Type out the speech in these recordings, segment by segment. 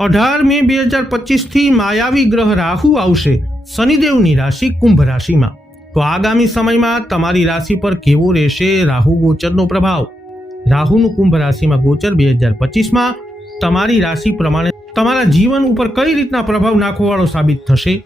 અઢાર મે બે હજાર પચીસથી માયાવી ગ્રહ રાહુ આવશે, શનિદેવની રાશિ કુંભ રાશિમાં. તો આગામી સમયમાં તમારી રાશિ પર કેવો રહેશે રાહુ ગોચરનો પ્રભાવ? રાહુનું કુંભ રાશિમાં ગોચર બે હજાર પચીસમાં તમારી રાશિ પ્રમાણે તમારા જીવન ઉપર કઈ રીતના પ્રભાવ નાખવાવાળો સાબિત થશે?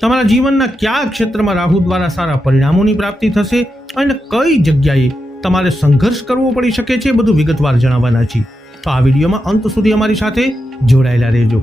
તમારા જીવનના કયા ક્ષેત્રમાં રાહુ દ્વારા સારા પરિણામોની પ્રાપ્તિ થશે? અને કઈ જગ્યાએ તમારે સંઘર્ષ કરવો પડી શકે છે? બધું વિગતવાર જણાવવાના છીએ. તો આ વિડીયોમાં અંત સુધી અમારી સાથે જોડાયેલા રહેજો.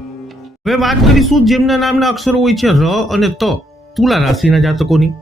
હવે વાત કરીશું જેમના નામના અક્ષરો હોય છે ર અને ત, તુલા રાશિના જાતકોની.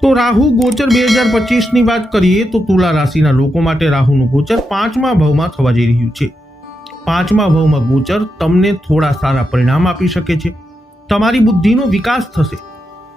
તો રાહુ ગોચર બે હજાર પચીસની વાત કરીએ તો તુલા રાશિના લોકો માટે રાહુનું ગોચર પાંચમા ભાવમાં થવા જઈ રહ્યું છે. પાંચમા ભાવમાં ગોચર તમને થોડા સારા પરિણામ આપી શકે છે. તમારી બુદ્ધિનો વિકાસ થશે.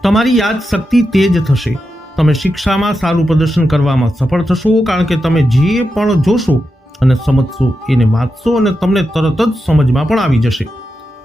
તમારી યાદ શક્તિ તેજ થશે. તમે શિક્ષામાં સારું પ્રદર્શન કરવામાં સફળ થશો, કારણ કે તમે જે પણ જોશો અને સમજશો, એને વાંચશો અને તમને તરત જ સમજમાં પણ આવી જશે.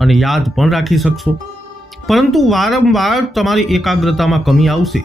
અને યાદ પણ રાખી શકશો. પરંતુ વારંવાર તમારી એકાગ્રતામાં કમી આવશે.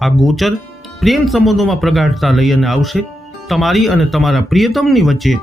આ ગોચર પ્રેમ સંબંધોમાં પ્રગાઢતા લઈ અને આવશે. તમારી અને તમારા પ્રિયતમની વચ્ચે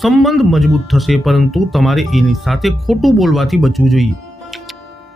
સંબંધ મજબૂત થશે, પરંતુ તમારે એની સાથે ખોટું બોલવાથી બચવું જોઈએ.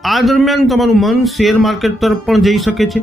આ દરમિયાન તમારું મન શેર માર્કેટ તરફ પણ જઈ શકે છે.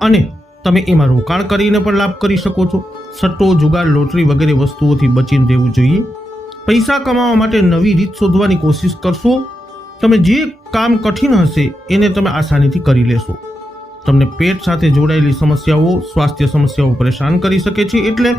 અને તમે એમાં રોકાણ કરીને પણ લાભ કરી શકો છો. સટ્ટો, જુગાર, લોટરી વગેરે વસ્તુઓથી બચીને રહેવું જોઈએ. પૈસા કમાવા માટે નવી રીત શોધવાની કોશિશ કરશો. તમે જે કામ કઠિન હશે, એને તમે આસાનીથી કરી લેશો. તમને પેટ સાથે જોડાયેલી સમસ્યાઓ, સ્વાસ્થ્ય સમસ્યાઓ પરેશાન કરી શકે છે એટલે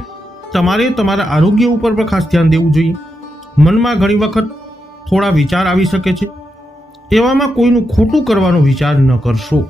તમારે તમારા આરોગ્ય ઉપર પણ ખાસ ધ્યાન દેવું જોઈએ. મનમાં ઘણી વખત થોડા વિચાર આવી શકે છે. એવામાં કોઈનું ખોટું કરવાનો વિચાર ન કરશો.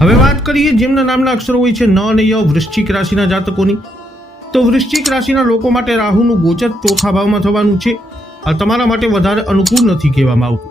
હવે વાત કરીએ જેમના નામના અક્ષરો હોય છે ન અને ય, વૃશ્ચિક રાશિના જાતકોની. તો વૃશ્ચિક રાશિના લોકો માટે રાહુનું ગોચર ચોથા ભાવમાં થવાનું છે. આ તમારા માટે વધારે અનુકૂળ નથી કહેવામાં આવતું.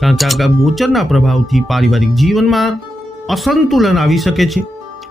કારણ કે આ ગોચરના પ્રભાવથી પારિવારિક જીવનમાં અસંતુલન આવી શકે છે.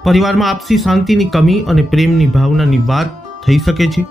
પરિવારમાં આપસી શાંતિની કમી અને પ્રેમની ભાવનાની વાત થઈ શકે છે.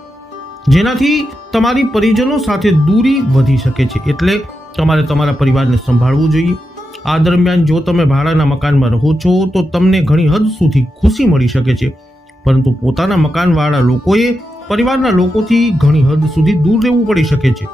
જેનાથી તમારી પરિજનો સાથે દૂરી વધી શકે છે. એટલે તમારે તમારા પરિવારને સંભાળવું જોઈએ. આ દરમિયાન જો તમે ભાડાના મકાનમાં રહો છો, તો તમને ઘણી હદ સુધી ખુશી મળી શકે છે. પરંતુ પોતાના મકાનવાળા લોકોએ પરિવારના લોકોથી ઘણી હદ સુધી દૂર રહેવું પડી શકે છે.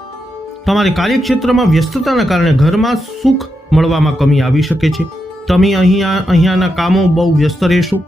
તમારે કાર્યક્ષેત્રમાં વ્યસ્તતાના કારણે ઘરમાં સુખ મળવામાં કમી આવી શકે છે. તમે અહીંયા, અહીંયાના કામો બહુ વ્યસ્ત રહેશો.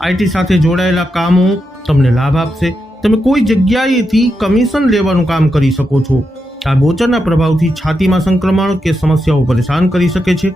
આઈટી સાથે જોડાયેલા કામો તમને લાભ આપશે. તમે કોઈ જગ્યાએથી કમિશન લેવાનું કામ કરી શકો છો. આ ગોચરના પ્રભાવથી છાતીમાં સંક્રમણ કે સમસ્યાઓ પરેશાન કરી શકે છે.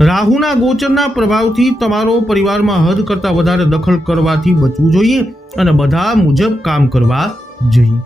રાહુના ગોચરના પ્રભાવથી તમારો પરિવારમાં હદ કરતાં વધારે દખલ કરવાથી બચવું જોઈએ અને બધા મુજબ કામ કરવા જોઈએ.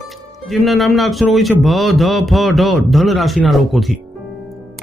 જેમના નામના અક્ષરો હોય છે ભ, ધ, ફ, ઢ, ધન રાશિના લોકોથી.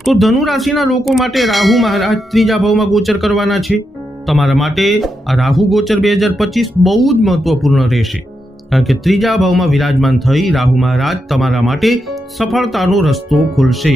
તો ધનુ રાશિના લોકો માટે રાહુ મહારાજ ત્રીજા ભાવમાં ગોચર કરવાના છે. તમારા માટે આ રાહુ ગોચર બે હજાર પચીસ બહુ જ મહત્વપૂર્ણ રહેશે. કારણ કે ત્રીજા ભાવમાં વિરાજમાન થઈ રાહુ મહારાજ તમારા માટે સફળતાનો રસ્તો ખોલશે.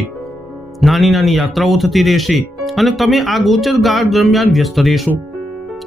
નાની નાની યાત્રાઓ થતી રહેશે અને તમે આ ગોચર ગાળ દરમિયાન વ્યસ્ત રહેશો.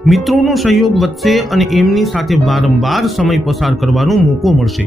મિત્રોનો સહયોગ વધશે અને એમની સાથે વારંવાર સમય પસાર કરવાનો મોકો મળશે.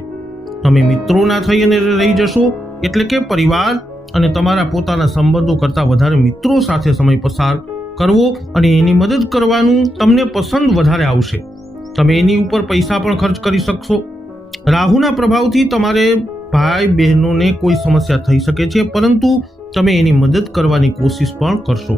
તમે મિત્રોના થઈ અને રહી જશો એટલે કે પરિવાર અને તમારા પોતાના સંબંધો કરતાં વધારે મિત્રો સાથે સમય પસાર કરવો અને એની મદદ કરવાનું તમને પસંદ વધારે આવશે. તમે એની ઉપર પૈસા પણ ખર્ચ કરી શકશો. રાહુના પ્રભાવથી તમારે ભાઈ બહેનોને કોઈ સમસ્યા થઈ શકે છે, પરંતુ તમે એની મદદ કરવાની કોશિશ પણ કરશો.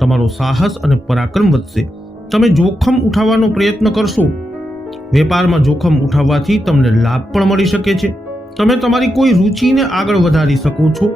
તમારો સાહસ અને પરાક્રમ વધશે. તમે જોખમ ઉઠાવવાનો પ્રયત્ન કરશો. વેપારમાં જોખમ ઉઠાવવાથી તમને લાભ પણ મળી શકે છે. તમે તમારી કોઈ રુચિને આગળ વધારી શકો છો.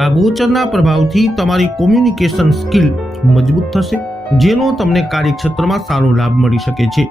આ ગોચરના પ્રભાવથી તમારી કોમ્યુનિકેશન સ્કિલ મજબૂત થશે, જેનો તમને કાર્યક્ષેત્રમાં સારો લાભ મળી શકે છે.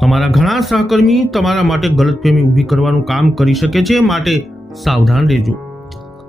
તમારા ઘણા સહકર્મી તમારા માટે ગલતફહેમી ઊભી કરવાનું કામ કરી શકે છે, માટે સાવધાન રહેજો.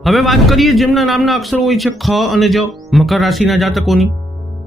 હવે વાત કરીએ જેમના નામના અક્ષરો હોય છે ખ અને જ મકર રાશિના જાતકોની.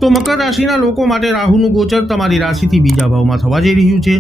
તો મકર રાશિના લોકો માટે રાહુનું ગોચર તમારી રાશિથી બીજા ભાવમાં થવા જઈ રહ્યું છે.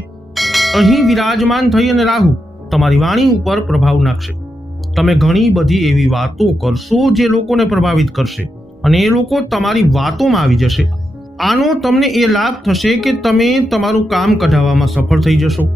અહીં વિરાજમાન થઈ અને રાહુ તમારી વાણી ઉપર પ્રભાવ નાખશે. તમે ઘણી બધી એવી વાતો કરશો જે લોકોને પ્રભાવિત કરશે અને એ લોકો તમારી વાતોમાં આવી જશે. આનો તમને એ લાભ થશે કે તમે તમારું કામ કઢાવવામાં સફળ થઈ જશો.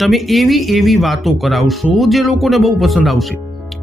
તમે એવી એવી વાતો કરાવશો જે લોકોને બહુ પસંદ આવશે.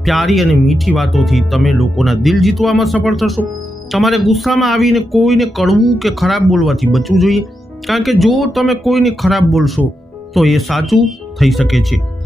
પ્યારી અને મીઠી વાતોથી તમે લોકોના દિલ જીતવામાં સફળ થશો. તમારે ગુસ્સામાં આવીને કોઈને કડવું કે ખરાબ બોલવાથી બચવું જોઈએ. કારણ કે જો તમે કોઈને ખરાબ બોલશો, તો એ સાચું થઈ શકે છે.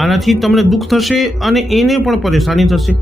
આનાથી તમને દુઃખ થશે અને એને પણ પરેશાની થશે.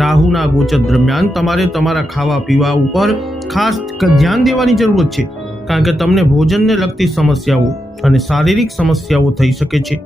રાહુના ગોચર દરમિયાન તમારે તમારા ખાવા પીવા ઉપર ખાસ ધ્યાન દેવાની જરૂરત છે, કારણ કે તમને ભોજનને લગતી સમસ્યાઓ અને શારીરિક સમસ્યાઓ થઈ શકે છે.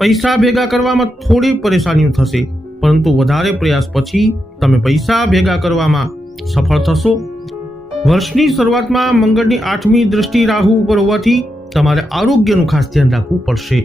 પૈસા ભેગા કરવામાં થોડી પરેશાનીઓ થશે, પરંતુ વધારે પ્રયાસ પછી તમે પૈસા ભેગા કરવામાં સફળ થશો. વર્ષની શરૂઆતમાં મંગળની આઠમી દ્રષ્ટિ રાહુ ઉપર હોવાથી તમારે આરોગ્યનું ખાસ ધ્યાન રાખવું પડશે.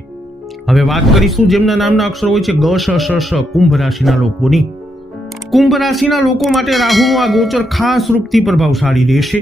હવે વાત કરીશું જેમના નામના અક્ષરો હોય છે, ગ, શ શ શ, કુંભ રાશિના લોકોની. કુંભ રાશિના લોકો માટે રાહુનું આ ગોચર ખાસ રૂપથી પ્રભાવશાળી રહેશે.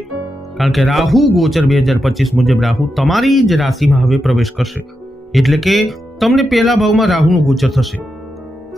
કારણ કે રાહુ ગોચર બે હજાર પચીસ મુજબ રાહુ તમારી જ રાશિમાં હવે પ્રવેશ કરશે. એટલે કે તમને પહેલા ભાવમાં રાહુનું ગોચર થશે.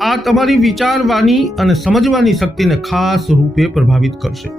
આ તમારી વિચારવાની અને સમજવાની શક્તિને ખાસ રૂપે પ્રભાવિત કરશે.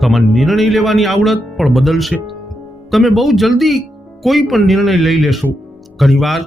તમારી નિર્ણય લેવાની આવડત પણ બદલશે. તમે બહુ જલ્દી કોઈ પણ નિર્ણય લઈ લેશો. ઘણીવાર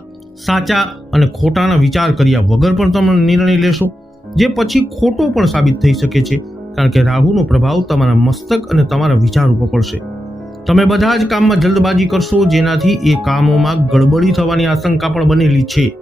સાચા અને ખોટાના વિચાર કર્યા વગર પણ તમે નિર્ણય લેશો, જે પછી ખોટો પણ સાબિત થઈ શકે છે, કારણ કે રાહુનો પ્રભાવ તમારા મસ્તક અને તમારા વિચાર ઉપર પડશે. તમે બધા જ કામમાં જલ્દબાજી કરશો, જેનાથી એ કામોમાં ગડબડી થવાની આશંકા પણ બનેલી છે.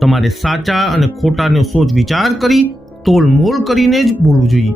તમારે સાચા અને ખોટાનો સોચ વિચાર કરી, તોલમોલ કરીને જ બોલવું જોઈએ.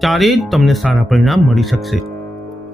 ત્યારે જ તમને સારા પરિણામ મળી શકશે.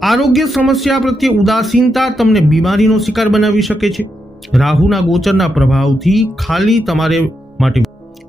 આરોગ્ય સમસ્યા પ્રત્યે ઉદાસીનતા તમને બીમારીનો શિકાર બનાવી શકે છે. રાહુના ગોચરના પ્રભાવથી ખાલી તમારે માટે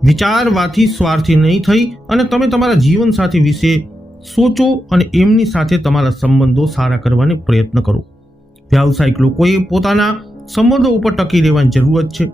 વિચારવાથી સ્વાર્થી નહીં થઈ અને તમે તમારા જીવનસાથી વિશે સોચો અને એમની સાથે તમારા સંબંધો સારા કરવાનો પ્રયત્ન કરો. વ્યાવસાયિક લોકોએ પોતાના સંબંધો ઉપર ટકી રહેવાની જરૂરત છે.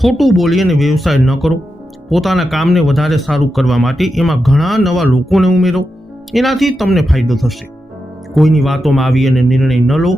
ખોટું બોલી અને વ્યવસાય ન કરો. પોતાના કામને વધારે સારું કરવા માટે એમાં ઘણા નવા લોકોને ઉમેરો. એનાથી તમને ફાયદો થશે. કોઈની વાતોમાં આવી અને નિર્ણય ન લો.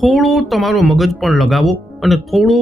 થોડો તમારો મગજ પણ લગાવો. અને થોડો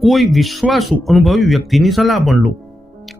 કોઈ વિશ્વાસુ અનુભવી વ્યક્તિની સલાહ પણ લો.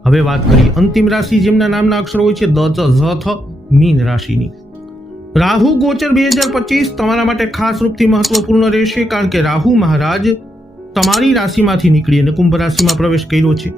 હવે વાત કરીએ અંતિમ રાશિ જેમના નામના અક્ષરો હોય છે દ ઝ મીન રાશિની. રાહુ ગોચર બે હજાર પચીસ તમારા માટે ખાસ રૂપથી મહત્વપૂર્ણ રહેશે કારણ કે રાહુ મહારાજ તમારી રાશિમાંથી નીકળી અને કુંભ રાશિમાં પ્રવેશ કર્યો છે.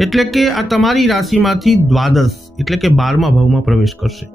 એટલે કે આ તમારી રાશિમાંથી દ્વાદશ, એટલે કે બારમા ભાવમાં પ્રવેશ કરશે.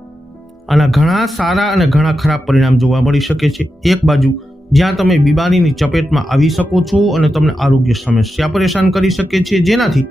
આના ઘણા સારા અને ઘણા ખરાબ પરિણામ જોવા મળી શકે છે. એક બાજુ જ્યાં તમે બીમારીની ચપેટમાં આવી શકો છો અને તમને આરોગ્ય સમસ્યા પરેશાન કરી શકે છે. જેનાથી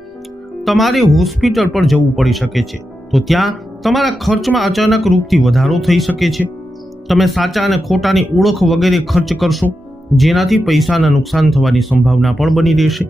તમારે હોસ્પિટલ પર જવું પડી શકે છે. તો ત્યાં તમારા ખર્ચમાં અચાનક રૂપથી વધારો થઈ શકે છે. તમે સાચા અને ખોટાની ઓળખ વગેરે ખર્ચ કરશો, જેનાથી પૈસાના નુકસાન થવાની સંભાવના પણ બની રહેશે.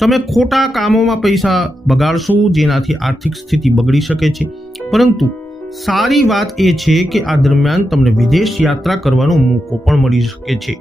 તમે ખોટા કામોમાં પૈસા બગાડશો, જેનાથી આર્થિક સ્થિતિ બગડી શકે છે. પરંતુ સારી વાત એ છે કે આ દરમિયાન તમને વિદેશ યાત્રા કરવાનો મોકો પણ મળી શકે છે.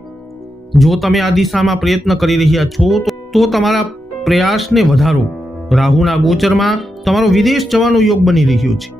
જો તમે આ દિશામાં પ્રયત્ન કરી રહ્યા છો, તો- તમારા પ્રયાસને વધારો. રાહુના ગોચરમાં તમારો વિદેશ જવાનો યોગ બની રહ્યો છે.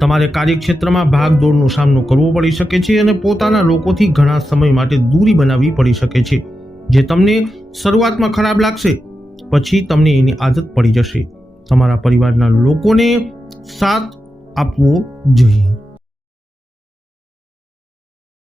તમારે કાર્યક્ષેત્રમાં ભાગદોડનો સામનો કરવો પડી શકે છે અને પોતાના લોકોથી ઘણા સમય માટે દૂરી બનાવવી પડી શકે છે, જે તમને શરૂઆતમાં ખરાબ લાગશે. પછી તમને એની આદત પડી જશે. તમારા પરિવારના લોકોને સાથ આપવો જોઈએ.